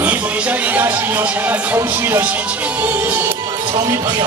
弥补一下应该形容现在空虚的心情，聪明朋友。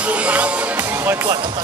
月球嘛，是不是？会断的。大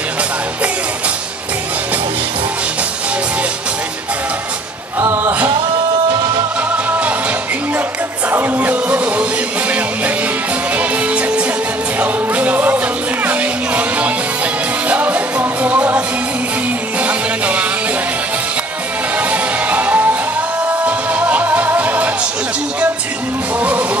같은 봄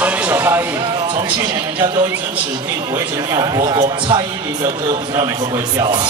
所以一首蔡依，从去年人家都一直指定，我一直没有播过蔡依林的歌，不知道你会不会跳啊？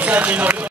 北千の